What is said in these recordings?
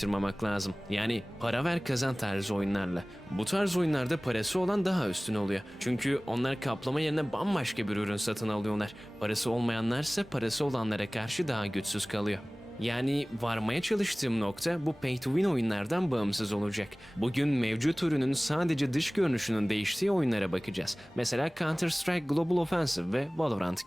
tırmamak lazım. Yani para ver kazan tarzı oyunlarla. Bu tarz oyunlarda parası olan daha üstün oluyor. Çünkü onlar kaplama yerine bambaşka bir ürün satın alıyorlar. Parası olmayanlarsa parası olanlara karşı daha güçsüz kalıyor. Yani varmaya çalıştığım nokta bu pay to win oyunlardan bağımsız olacak. Bugün mevcut ürünün sadece dış görünüşünün değiştiği oyunlara bakacağız. Mesela Counter Strike Global Offensive ve Valorant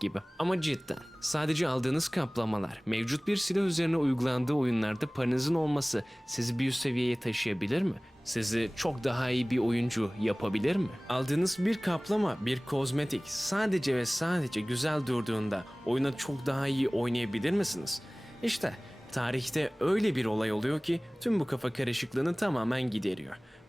gibi. Ama cidden sadece aldığınız kaplamalar, mevcut bir silah üzerine uygulandığı oyunlarda paranızın olması sizi bir üst seviyeye taşıyabilir mi? Sizi çok daha iyi bir oyuncu yapabilir mi? Aldığınız bir kaplama, bir kozmetik sadece ve sadece güzel durduğunda oyuna çok daha iyi oynayabilir misiniz? İşte tarihte öyle bir olay oluyor ki tüm bu kafa karışıklığını tamamen gideriyor.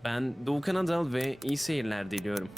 Ben Doğukan Adal ve iyi seyirler diliyorum.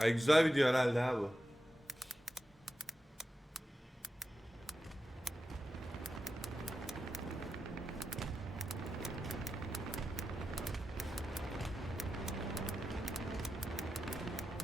Ay güzel video herhalde ha bu.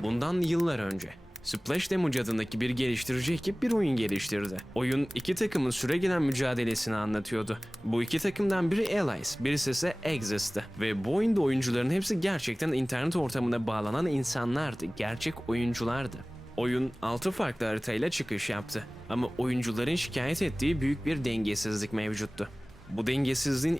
Bundan yıllar önce Splash Damage adındaki bir geliştirici ekip bir oyun geliştirdi. Oyun iki takımın süre gelen mücadelesini anlatıyordu. Bu iki takımdan biri Allies, birisi ise Axis'ti. Ve bu oyunda oyuncuların hepsi gerçekten internet ortamına bağlanan insanlardı, gerçek oyunculardı. Oyun 6 farklı haritayla çıkış yaptı. Ama oyuncuların şikayet ettiği büyük bir dengesizlik mevcuttu. Bu dengesizliğin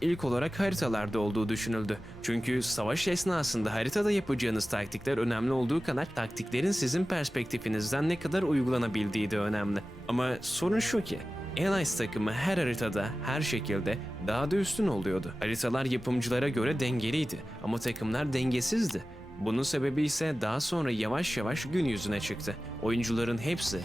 ilk olarak haritalarda olduğu düşünüldü. Çünkü savaş esnasında haritada yapacağınız taktikler önemli olduğu kadar taktiklerin sizin perspektifinizden ne kadar uygulanabildiği de önemli. Ama sorun şu ki Allies takımı her haritada, her şekilde daha da üstün oluyordu. Haritalar yapımcılara göre dengeliydi ama takımlar dengesizdi. Bunun sebebi ise daha sonra yavaş yavaş gün yüzüne çıktı. Oyuncuların hepsi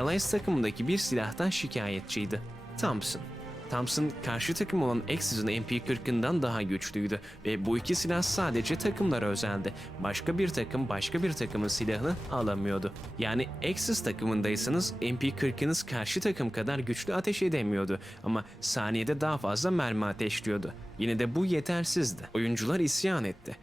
Allies takımındaki bir silahtan şikayetçiydi. Thompson. Thompson karşı takım olan Axis'in MP40'ından daha güçlüydü ve bu iki silah sadece takımlara özeldi. Başka bir takım başka bir takımın silahını alamıyordu. Yani Axis takımındaysanız MP40'ınız karşı takım kadar güçlü ateş edemiyordu ama saniyede daha fazla mermi ateşliyordu. Yine de bu yetersizdi. Oyuncular isyan etti.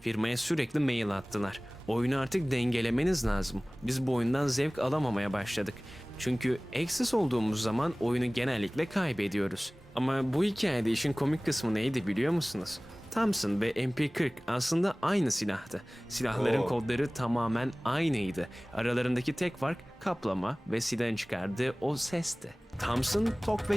Firmaya sürekli mail attılar. Oyunu artık dengelemeniz lazım. Biz bu oyundan zevk alamamaya başladık. Çünkü eksiz olduğumuz zaman oyunu genellikle kaybediyoruz. Ama bu hikayede işin komik kısmı neydi biliyor musunuz? Thompson ve MP40 aslında aynı silahtı. Silahların Oo. kodları tamamen aynıydı. Aralarındaki tek fark kaplama ve silahın çıkardığı o sesti. Thompson tok ve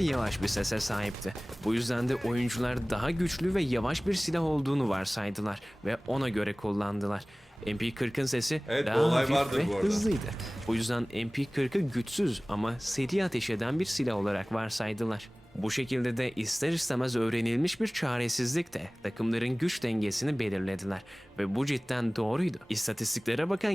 yavaş bir sese sahipti. Bu yüzden de oyuncular daha güçlü ve yavaş bir silah olduğunu varsaydılar ve ona göre kullandılar. MP40'ın sesi Evet, daha hafif ve bu arada. hızlıydı. Bu yüzden MP40'ı güçsüz ama seri ateş eden bir silah olarak varsaydılar. Bu şekilde de ister istemez öğrenilmiş bir çaresizlik de takımların güç dengesini belirlediler ve bu cidden doğruydu. İstatistiklere bakan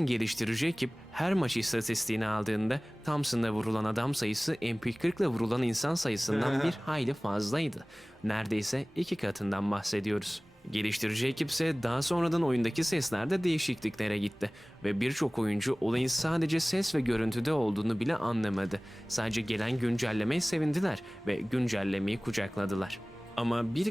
geliştirici ekip her maç istatistiğini aldığında Thompson'la vurulan adam sayısı MP40 ile vurulan insan sayısından bir hayli fazlaydı. Neredeyse iki katından bahsediyoruz. Geliştirici ekip ise daha sonradan oyundaki seslerde değişikliklere gitti ve birçok oyuncu olayın sadece ses ve görüntüde olduğunu bile anlamadı. Sadece gelen güncellemeye sevindiler ve güncellemeyi kucakladılar. Ama bir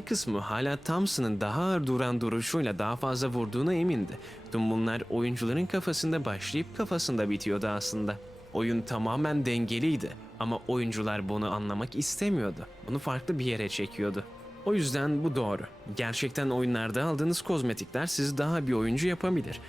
kısmı hala Thompson'ın daha ağır duran duruşuyla daha fazla vurduğuna emindi. Tüm bunlar oyuncuların kafasında başlayıp kafasında bitiyordu aslında. Oyun tamamen dengeliydi ama oyuncular bunu anlamak istemiyordu. Bunu farklı bir yere çekiyordu. O yüzden bu doğru. Gerçekten oyunlarda aldığınız kozmetikler sizi daha bir oyuncu yapabilir.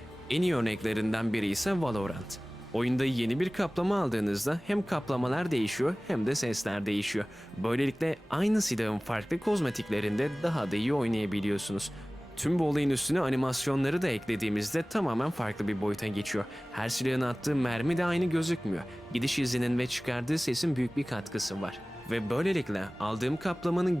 En iyi örneklerinden biri ise Valorant. Oyunda yeni bir kaplama aldığınızda hem kaplamalar değişiyor hem de sesler değişiyor. Böylelikle aynı silahın farklı kozmetiklerinde daha da iyi oynayabiliyorsunuz. Tüm bu olayın üstüne animasyonları da eklediğimizde tamamen farklı bir boyuta geçiyor. Her silahın attığı mermi de aynı gözükmüyor. Gidiş izinin ve çıkardığı sesin büyük bir katkısı var. Ve böylelikle aldığım kaplamanın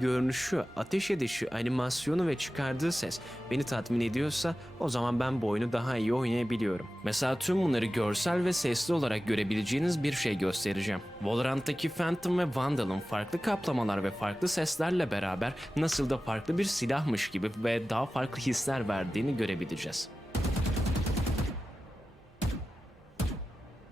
görünüşü, ateş edişi, animasyonu ve çıkardığı ses beni tatmin ediyorsa o zaman ben bu oyunu daha iyi oynayabiliyorum. Mesela tüm bunları görsel ve sesli olarak görebileceğiniz bir şey göstereceğim. Valorant'taki Phantom ve Vandal'ın farklı kaplamalar ve farklı seslerle beraber nasıl da farklı bir silahmış gibi ve daha farklı hisler verdiğini görebileceğiz.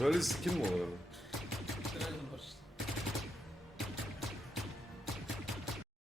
Böyle skin mi olur?